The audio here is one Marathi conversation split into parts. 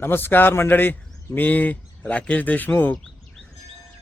नमस्कार मंडळी मी राकेश देशमुख.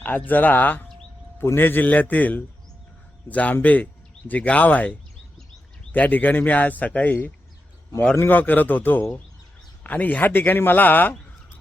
आज जरा पुणे जिल्ह्यातील जांबे जे गाव आहे त्या ठिकाणी मी आज सकाळी मॉर्निंग वॉक करत होतो आणि ह्या ठिकाणी मला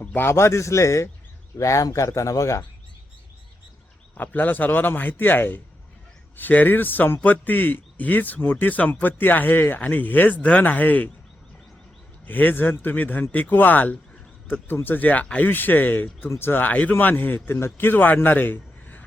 बाबा दिसले व्यायाम करताना. बघा आपल्याला सर्वांना माहिती आहे शरीर संपत्ती हीच मोठी संपत्ती आहे आणि हेच धन आहे. हे धन तुम्ही धन टिकवाल. तर तुमचं जे आयुष्य आहे तुमचं आयुर्मान आहे ते नक्कीच वाढणार आहे.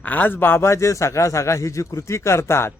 आज बाबा जे सकाळ सकाळ ही जी कृती करतात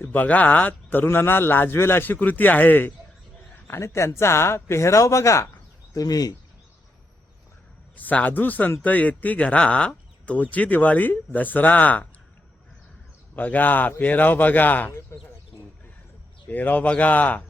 ते बघा तरुणांना लाजवेल अशी कृती आहे. आणि त्यांचा पेहराव बघा तुम्ही. साधू संत येती घरा तोची दिवाळी दसरा. बघा पेहराव बघा. पेहराव बघा.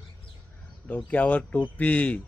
डोक्यावर टोपी.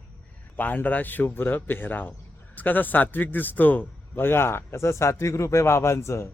पांढरा शुभ्र पेहराव. कसा सात्विक दिसतो. बघा कसं सात्विक रूप आहे बाबांचं.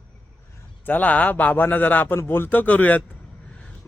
चला बाबांना जरा आपण बोलतो करूयात.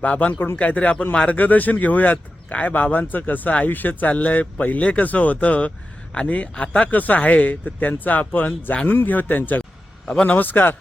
बाबांकडून काहीतरी आपण मार्गदर्शन घेऊयात. काय बाबांचं कसं आयुष्य चाललंय पहिले कसं होतं आणि आता कसं आहे तर त्यांचं आपण जाणून घेऊ त्यांच्या. बाबा नमस्कार.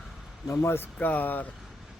नमस्कार.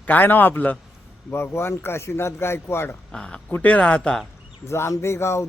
काय नाव आपलं? भगवान काशीनाथ गायकवाड. हा कुठे राहता? जांभेगाव.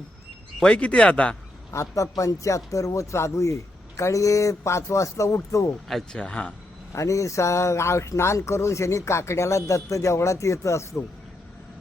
वय किती आहे आता? आता पंच्याहत्तर व चालू आहे. सकाळी पाच वाजता उठतो. अच्छा हां. आणि सा स्नान करून शनी काकड्याला दत्त देवळात येत असतो.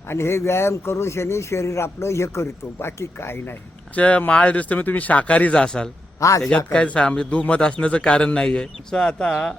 आणि हे व्यायाम करून शनी शरीर आपलं हे करतो. बाकी काही नाही. च्या माळ दिसतं मी तुम्ही शाकाहारीच असाल हा त्याच्यात काय शाकाहारी. सा- म्हणजे दुमत असण्याचं कारण नाहीये. आता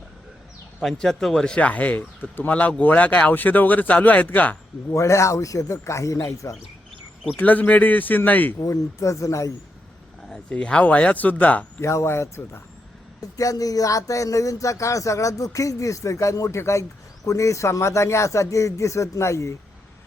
पंच्याहत्तर वर्ष आहे. तर तुम्हाला गोळ्या काय औषधं वगैरे चालू आहेत का? गोळ्या औषधं काही नाही चालू. कुठलंच मेडिसिन नाही. कोणतंच नाही. अच्छा, ह्या वयात सुद्धा. या वयात सुद्धा. त्याने आता नवीनचा काळ सगळा दुःखीच दिसतोय. काय मोठे काय कुणी समाधानी असा दि दिसत नाही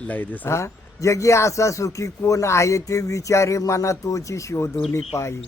लय दिवस हा? जगी असा सुखी कोण आहे ते विचारे मना तोची शोधून पायी.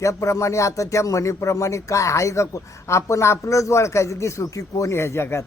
त्याप्रमाणे आता त्या म्हणीप्रमाणे काय आहे का को- आपण आपलंच ओळखायचं की सुखी कोण ह्या जगात.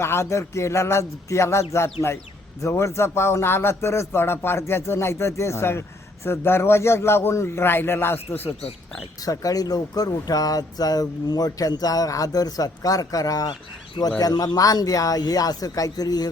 आदर केल्याला केलाच जात नाही. जवळचा पाहुणा आला तरच थोडाफार त्याचं नाही तर ते स- दरवाजाच लागून राहिलेला असतो सतत. सकाळी लवकर उठा मोठ्यांचा आदर सत्कार करा किंवा. त्यांना मान द्या हे असं काहीतरी हे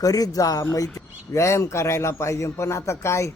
करीत जा मग व्यायाम करायला पाहिजे. पण आता काय?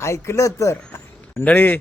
ऐकलं तर. मंडळी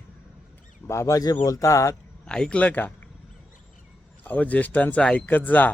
बाबा जे बोलतात ऐकलं का? अहो ज्येष्ठांचं ऐकत जा.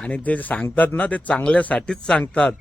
आणि ते सांगतात ना ते चांगल्यासाठीच सांगतात.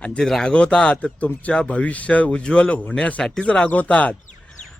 आणि जे रागवतात तुमच्या भविष्य उज्ज्वल होण्यासाठीच रागवतात.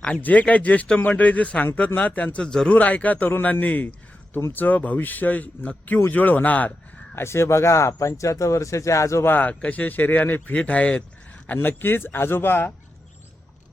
आणि जे काही ज्येष्ठ मंडळी जे सांगतात ना त्यांचं जरूर ऐका तरुणांनी. तुमचं भविष्य नक्की उज्ज्वल होणार. असे बघा पंच्याहत्तर वर्षाचे आजोबा कसे शरीराने फिट आहेत. आणि नक्कीच आजोबा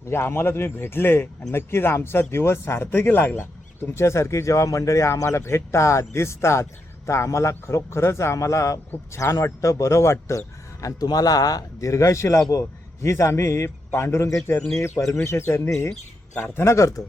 म्हणजे आम्हाला तुम्ही भेटले आणि नक्कीच आमचा दिवस सार्थकी लागला. तुमच्यासारखी जेव्हा मंडळी आम्हाला भेटतात दिसतात तर आम्हाला खरोखरच आम्हाला खूप छान वाटतं बरं वाटतं. आणि तुम्हाला दीर्घायुष्य लाभो. हीच आम्ही पांडुरंग चरणी परमेश्वर चरणी प्रार्थना करतो.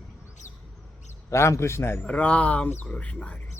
रामकृष्ण हरी. राम कृष्ण हरी.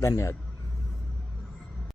धन्यवाद.